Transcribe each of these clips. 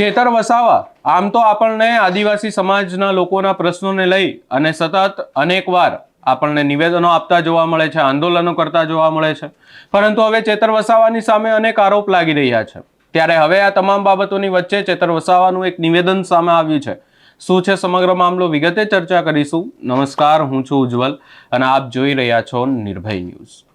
ચેતર વસાવા. આમ તો આપણને આદિવાસી સમાજના લોકોના પ્રશ્નોને લઈ અને સતત અનેકવાર આપણને નિવેદનો આપતા જોવા મળે છે, આંદોલનો કરતા જોવા મળે છે. પરંતુ હવે ચેતર વસાવાની સામે અનેક આરોપ લાગી રહ્યા છે. ત્યારે હવે આ તમામ બાબતોની વચ્ચે ચેતર વસાવાનું એક નિવેદન સામે આવ્યું છે. શું છે સમગ્ર મામલો? વિગતે ચર્ચા કરીશું. નમસ્કાર, હું છું ઉજ્જવલ અને આપ જોઈ રહ્યા છો નિર્ભય ન્યૂઝ.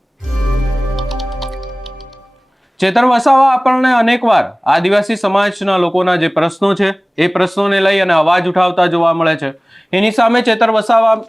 ચેતર વસાવા આપણને અનેકવાર આદિવાસી સમાજના લોકોના જે પ્રશ્નો છે, એ પ્રશ્નોને લઈ અને અવાજ ઉઠાવતા જોવા મળે છે. એની સામે ચેતર વસાવા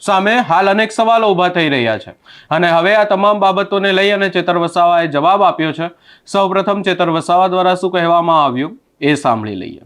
સામે હાલ અનેક સવાલો ઊભા થઈ રહ્યા છે. અને હવે આ તમામ બાબતોને લઈ અને ચેતર વસાવાએ જવાબ આપ્યો છે. સૌપ્રથમ ચેતર વસાવા દ્વારા શું કહેવામાં આવ્યું, એ સાંભળી લઈએ.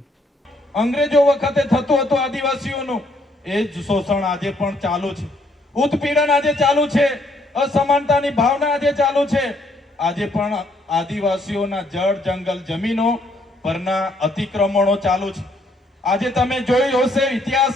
અંગ્રેજો વખતે થતું હતું આદિવાસીઓનું. એ જ શોષણ આજે પણ ચાલુ છે. ઉત્પીડન આજે ચાલુ છે. અસમાનતાની ભાવના આજે ચાલુ છે. આજે પણ આદિવાસીઓના જળ જંગલ જમીનો પરના અતિક્રમણો ચાલુ છે. આજે તમે જોયું હશે ઇતિહાસ.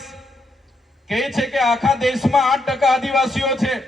કહે છે કે આખા દેશમાં આઠ ટકા આદિવાસીઓ છે.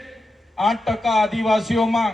આઠ ટકા આદિવાસીઓમાં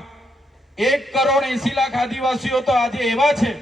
એક કરોડ એસી લાખ આદિવાસીઓ તો આજે એવા છે.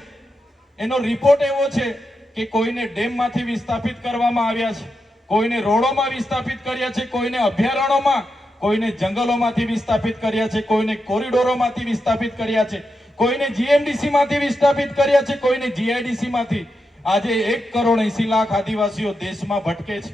એનો રિપોર્ટ એવો છે કે કોઈને ડેમમાંથી વિસ્થાપિત કરવામાં આવ્યા છે. કોઈને રોડોમાં વિસ્થાપિત કર્યા છે. કોઈને અભયારણ્યોમાં કોઈને જંગલોમાંથી વિસ્થાપિત કર્યા છે, કોઈને કોરિડોરોમાંથી વિસ્થાપિત કર્યા છે, કોઈને જીએમડીસી માંથી વિસ્થાપિત કર્યા છે, કોઈને જીઆઈડીસી માંથી આજે એક કરોડ એસી લાખ આદિવાસીઓ દેશમાં ભટકે છે.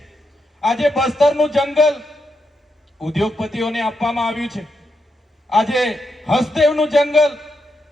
આજે બસ્તરનું જંગલ ઉદ્યોગપતિઓને આપવામાં આવ્યું છે. આજે હસદેવનું જંગલ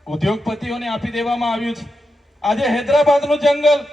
ઉદ્યોગપતિઓને આપી દેવામાં આવ્યું છે. આજે હૈદરાબાદનું જંગલ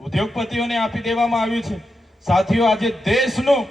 ઉદ્યોગપતિઓને આપી દેવામાં આવ્યું છે. સાથીઓ, આજે દેશનું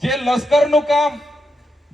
જે લશ્કરનું કામ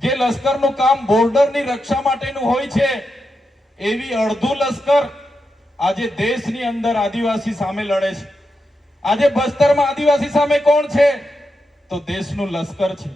જે લશ્કરનું કામ બોર્ડરની રક્ષા માટેનું હોય છે, એવી અડધું લશ્કર આજે દેશની અંદર આદિવાસી સામે લડે છે. આજે બસ્તરમાં આદિવાસી સામે કોણ છે? તો દેશનું લશ્કર છે.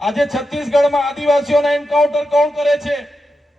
આજે છત્તીસગઢમાં આદિવાસીઓના એન્કાઉન્ટર કોણ કરે છે?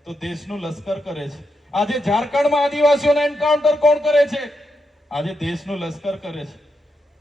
તો દેશનું લશ્કર કરે છે. આજે ઝારખંડમાં આદિવાસીઓના એન્કાઉન્ટર કોણ કરે છે? આજે દેશનું લશ્કર કરે છે.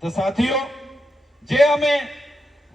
તો સાથીઓ, જે અમે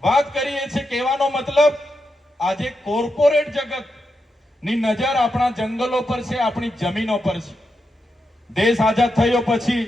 વાત કરીએ છીએ કહેવાનો મતલબ આજે કોર્પોરેટ જગતની નજર આપણા જંગલો પર છે, આપણી જમીનો પર છે. દેશ આઝાદ થયો પછી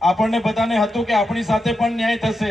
આપણને બધાને હતું કે આપણી સાથે પણ ન્યાય થશે.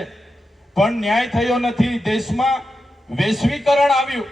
પણ ન્યાય થયો નથી. દેશમાં વૈશ્વિકરણ આવ્યું,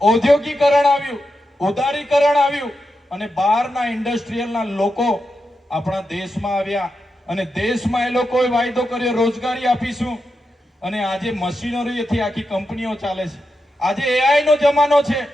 ઔદ્યોગિકરણ આવ્યું, ઉદારીકરણ આવ્યું અને બહારના ઇન્ડસ્ટ્રીયલના લોકો આપણા દેશમાં આવ્યા અને દેશમાં એ લોકોએ વાયદો કર્યો, રોજગારી આપીશું અને આજે મશીનરીથી આખી કંપનીઓ ચાલે છે. આજે એઆઈ નો જમાનો છે.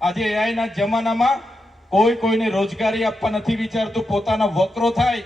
આજે એઆઈ ના જમાનામાં કોઈ કોઈને રોજગારી આપવા નથી વિચારતું. પોતાના વકરો થાય,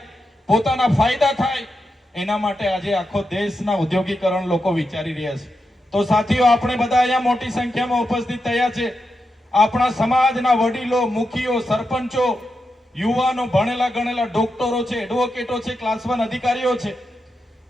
પોતાના ફાયદા થાય. એના માટે આજે આખો દેશના ઉદ્યોગીકરણ લોકો વિચારી રહ્યા છે. તો સાથીઓ, આપણે બધા અહીંયા મોટી સંખ્યામાં ઉપસ્થિત થયા છે. આપણા સમાજના વડીલો, મુખીઓ, સરપંચો, યુવાનો, ભણેલા ગણેલા ડોક્ટરો છે, એડવોકેટો છે, ક્લાસ વન અધિકારીઓ છે.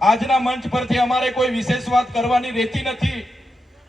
આજના મંચ પરથી અમારે કોઈ વિશેષ વાત કરવાની રહેતી નથી.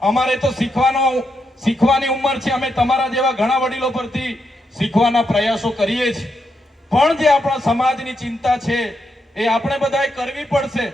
અમારે તો શીખવાનો શીખવાની ઉંમર છે. અમે તમારા જેવા ઘણા વડીલો પરથી શીખવાના પ્રયાસો કરીએ છીએ પણ જે આપણા સમાજની ચિંતા છે, એ આપણે બધાએ કરવી પડશે.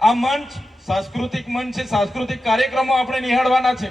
આ મંચ સાંસ્કૃતિક મંચ છે. સાંસ્કૃતિક કાર્યક્રમો આપણે નિહાળવાના છે.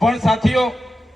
પણ સાથીઓ,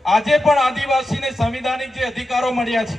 આજે પણ આદિવાસીને સંવિધાનિક જે અધિકારો મળ્યા છે,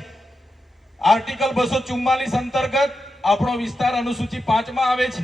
આર્ટિકલ બસો ચુમ્માલીસ અંતર્ગત આપણો વિસ્તાર અનુસૂચિ પાંચમાં આવે છે.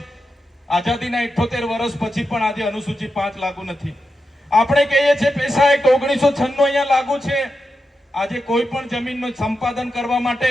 આઝાદીના ઇઠોતેર વર્ષ પછી પણ આજે અનુસૂચિ પાંચ લાગુ નથી. આપણે કહીએ છીએ પૈસા એક્ટ ઓગણીસો છન્નું અહીંયા લાગુ છે. આજે કોઈ પણ જમીનનું સંપાદન કરવા માટે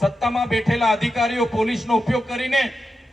સત્તામાં બેઠેલા અધિકારીઓ પોલીસનો ઉપયોગ કરીને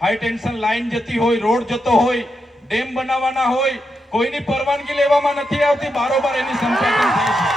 હાઈ ટેન્શન લાઈન જતી હોય, રોડ જતો હોય, ડેમ બનાવવાના હોય, કોઈની પરવાનગી લેવામાં નથી આવતી, બારોબાર એની સંપાદન થાય છે.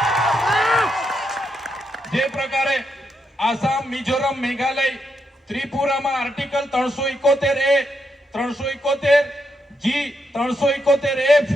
જે પ્રકારે આસામ, મિઝોરમ, મેઘાલય, ત્રિપુરામાં આર્ટિકલ ત્રણસો ઇકોતેર એ, ત્રણસો ઇકોતેર જી, ત્રણસો ઇકોતેર એફ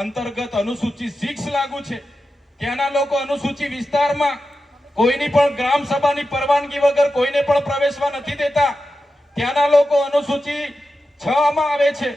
અંતર્ગત અનુસૂચિ સિક્સ લાગુ છે. ત્યાંના લોકો અનુસૂચિ વિસ્તારમાં કોઈની પણ ગ્રામ સભાની પરવાનગી વગર કોઈને પણ પ્રવેશવા નથી દેતા. ત્યાંના લોકો અનુસૂચિ છ માં આવે છે.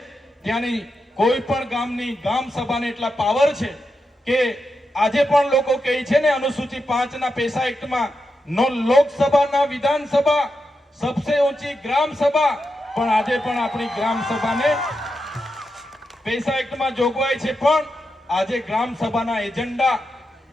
ત્યાંની કોઈ પણ ગામની ગામ સભાને એટલા પાવર છે કે આજે પણ લોકો કહે છે ને અનુસૂચિ પાંચ ના પૈસા એક્ટમાં, નો લોકસભાના વિધાનસભા, સબસે ઊંચી ગ્રામ સભા. પણ આજે પણ આપણી ગ્રામ સભાને પૈસા એક્ટમાં જોગવાઈ છે, પણ આજે ગ્રામ સભાના એજન્ડા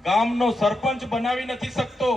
ગામનો સરપંચ બનાવી નથી શકતો.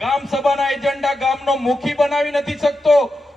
ગામ સભાના એજન્ડા ગામનો મુખી બનાવી નથી શકતો.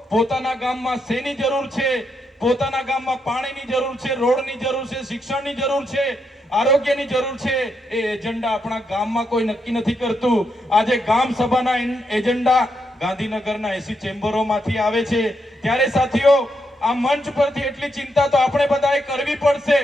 પોતાના ગામમાં શેની જરૂર છે? પોતાના ગામમાં પાણીની જરૂર છે, રોડની જરૂર છે, શિક્ષણની જરૂર છે, આરોગ્યની જરૂર છે? એ એજન્ડા આપણા ગામમાં કોઈ નક્કી નથી કરતું. આજે ગામ સભાના એજન્ડા ગાંધીનગરના એસી ચેમ્બરોમાંથી આવે છે. ત્યારે સાથીઓ આ મંચ પરથી એટલી ચિંતા તો આપણે બધાએ કરવી પડશે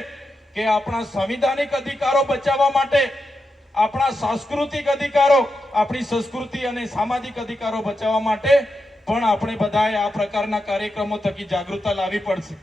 કે આપણા સંવિધાનિક અધિકારો બચાવવા માટે, આપણા સાંસ્કૃતિક અધિકારો, આપણી સંસ્કૃતિ અને સામાજિક અધિકારો બચાવવા માટે પણ આપણે બધાએ આ પ્રકારના કાર્યક્રમો થકી જાગૃતતા લાવવી પડશે.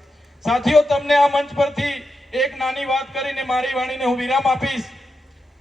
સાથીઓ, તમને આ મંચ પરથી એક નાની વાત કરીને મારી વાણીને હું વિરામ આપીશ.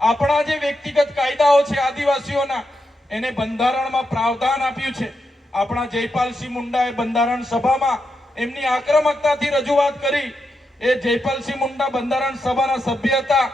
આપણા જે વ્યક્તિગત કાયદાઓ છે આદિવાસીઓના, એને બંધારણમાં પ્રાવધાન આપ્યું છે. આપણા જયપાલસિંહ મુંડાએ બંધારણ સભામાં એમની આક્રમકતાથી રજૂઆત કરી. એ જયપાલસિંહ મુંડા બંધારણ સભાના સભ્ય હતા.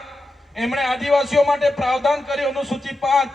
એમણે આદિવાસીઓ માટે પ્રાવધાન કર્યું અનુસૂચિ પાંચ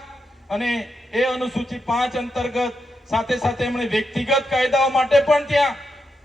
અને એ અનુસૂચિ પાંચ અંતર્ગત સાથે સાથે એમણે વ્યક્તિગત કાયદાઓ માટે પણ ત્યાં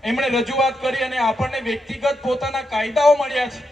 એમણે રજૂઆત કરી અને આપણને વ્યક્તિગત પોતાના કાયદાઓ મળ્યા છે.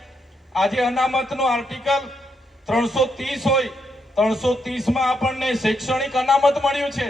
આજે અનામતનો આર્ટિકલ ત્રણસો ત્રીસ હોય, ત્રણસો ત્રીસમાં આપણને શૈક્ષણિક અનામત મળ્યું છે.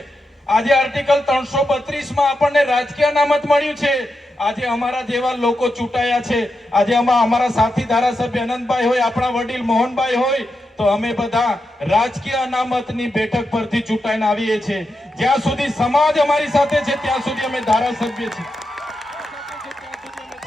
આજે આર્ટિકલ ત્રણસો બત્રીસમાં આપણને રાજકીય અનામત મળ્યું છે. આજે અમારા જેવા લોકો ચૂંટાયા છે. આજે આમાં અમારા સાથી ધારાસભ્ય અનંતભાઈ હોય, આપણા વડીલ મોહનભાઈ હોય, તો અમે બધા રાજકીય અનામતની બેઠક પરથી ચૂંટાઈને આવીએ છીએ. જ્યાં સુધી સમાજ અમારી સાથે છે, ત્યાં સુધી અમે ધારાસભ્ય છીએ.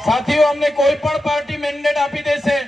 સાથીઓ, અમને કોઈ પણ પાર્ટી મેન્ડેટ આપી દેશે.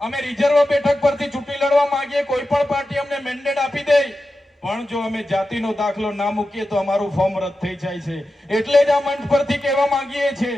અમે રિઝર્વ બેઠક પરથી ચૂંટણી લડવા માંગીએ, કોઈ પણ પાર્ટી અમને મેન્ડેટ આપી દે. પણ જો અમે જાતિનો દાખલો ના મૂકીએ તો અમારું ફોર્મ રદ થઈ જાય છે. એટલે જ આ મંચ પરથી કહેવા માંગીએ છીએ,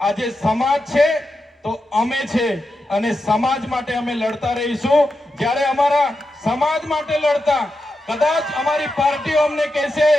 આજે સમાજ છે તો અમે છે અને સમાજ માટે અમે લડતા રહીશું. જ્યારે અમારા સમાજ માટે લડતા, કદાચ અમારી પાર્ટીઓ અમને કહેશે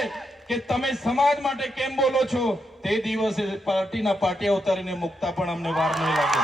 કે તમે સમાજ માટે કેમ બોલો છો? તે દિવસે પાર્ટીના પાટિયા ઉતારીને મુકતા પણ અમને વાર નહીં લાગે.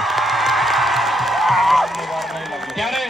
ત્યારે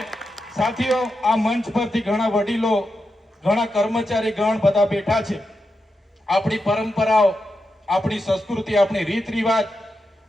સાથીઓ, આ મંચ પરથી ઘણા વડીલો ઘણા કર્મચારી ગણ બધા બેઠા છે. આપણી પરંપરાઓ, આપણી સંસ્કૃતિ, આપણી રીત રિવાજ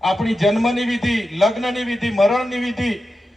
આપણી જન્મની વિધિ, લગ્નની વિધિ, મરણની વિધિ,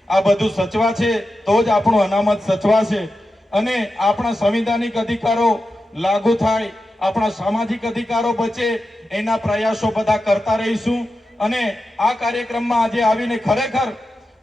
આ બધું સચવા છે, તો જ આપણું અનામત સચવાશે અને આપણા સંવિધાનિક અધિકારો લાગુ થાય, આપણા સામાજિક અધિકારો બચે, એના પ્રયાસો બધા કરતા રહીશું. અને આ કાર્યક્રમમાં આજે આવીને ખરેખર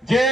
જે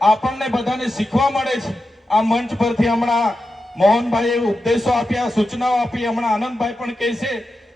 આપણને બધાને શીખવા મળે છે, આ મંચ પરથી હમણાં મોહનભાઈએ ઉપદેશો આપ્યા, સૂચનાઓ આપી. હમણાં આનંદભાઈ પણ કહેશે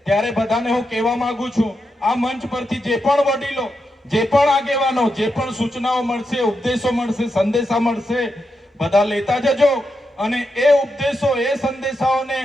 ત્યારે બધાને હું કહેવા માંગુ છું, આ મંચ પરથી જે પણ વડીલો, જે પણ આગેવાનો, જે પણ સૂચનાઓ મળશે, ઉપદેશો મળશે, સંદેશા મળશે, બધા લેતા જજો. અને એ ઉપદેશો, એ સંદેશાઓને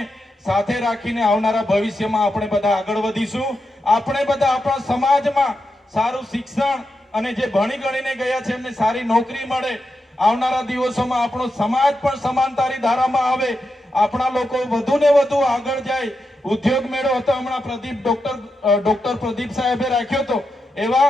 સાથે રાખીને આવનારા ભવિષ્યમાં આપણે બધા આગળ વધીશું. આપણે બધા આપણા સમાજમાં સારું શિક્ષણ અને જે ભણી ગણીને ગયા છે, એમને સારી નોકરી મળે. આવનારા દિવસોમાં આપણો સમાજ પણ સમાનતારી ધારામાં આવે, આપણા લોકો વધુ ને વધુ આગળ જાય. ઉદ્યોગ મેળો હતો હમણાં પ્રદીપ ડોક્ટર ડોક્ટર પ્રદીપ સાહેબે રાખ્યો હતો. એવા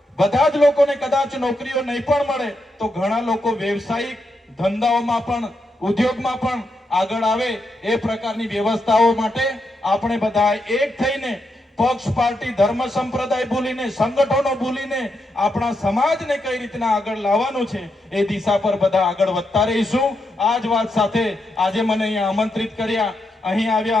બધા જ લોકોને કદાચ નોકરીઓ નહીં પણ મળે, તો ઘણા લોકો વ્યવસાયિક ધંધાઓમાં પણ, ઉદ્યોગમાં પણ આગળ આવે. એ પ્રકારની વ્યવસ્થાઓ માટે આપણે બધા એક થઈને પક્ષ પાર્ટી ધર્મ સંપ્રદાય ભૂલીને સંગઠનો ભૂલીને આપણા સમાજને કઈ રીતના આગળ લાવવાનું છે એ દિશા પર બધા આગળ વધતા રહીશું. આ જ વાત સાથે આજે મને અહીંયા આમંત્રિત કર્યા. અહીં આવ્યા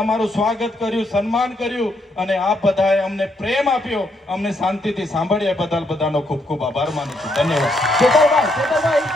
અમારું સ્વાગત કર્યું સન્માન કર્યું અને આપ બધાએ અમને પ્રેમ આપ્યો. અમને શાંતિથી સાંભળ્યા બધા બદલ બધાનો ખૂબ ખૂબ આભાર માનું છું. ધન્યવાદ. ચેતરભાઈ ચેતરભાઈ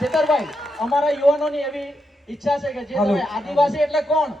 ચેતરભાઈ અમારા યુવાનોની એવી ઈચ્છા છે કે જે તમે આદિવાસી એટલે કોણ?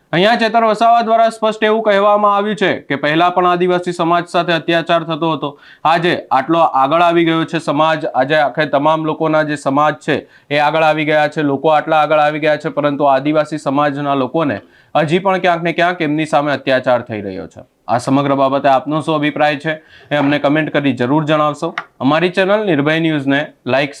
અહીંયા ચેતર વસાવા દ્વારા સ્પષ્ટ એવું કહેવામાં આવ્યું છે કે પહેલા પણ આદિવાસી સમાજ સાથે અત્યાચાર થતો હતો. આજે આટલો આગળ આવી ગયો છે સમાજ. આજે આખે તમામ લોકોના જે સમાજ છે એ આગળ આવી ગયા છે. લોકો આટલા આગળ આવી ગયા છે, પરંતુ આદિવાસી સમાજના લોકોને હજી પણ ક્યાંક ને ક્યાંક એમની સામે અત્યાચાર થઈ રહ્યો છે. આ સમગ્ર બાબતે આપનો શું અભિપ્રાય છે એ અમને કમેન્ટ કરી જરૂર જણાવશો. અમારી ચેનલ નિર્ભય ન્યૂઝને લાઇક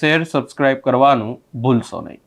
શેર, સબસ્ક્રાઇબ કરવાનું ભૂલશો નહીં.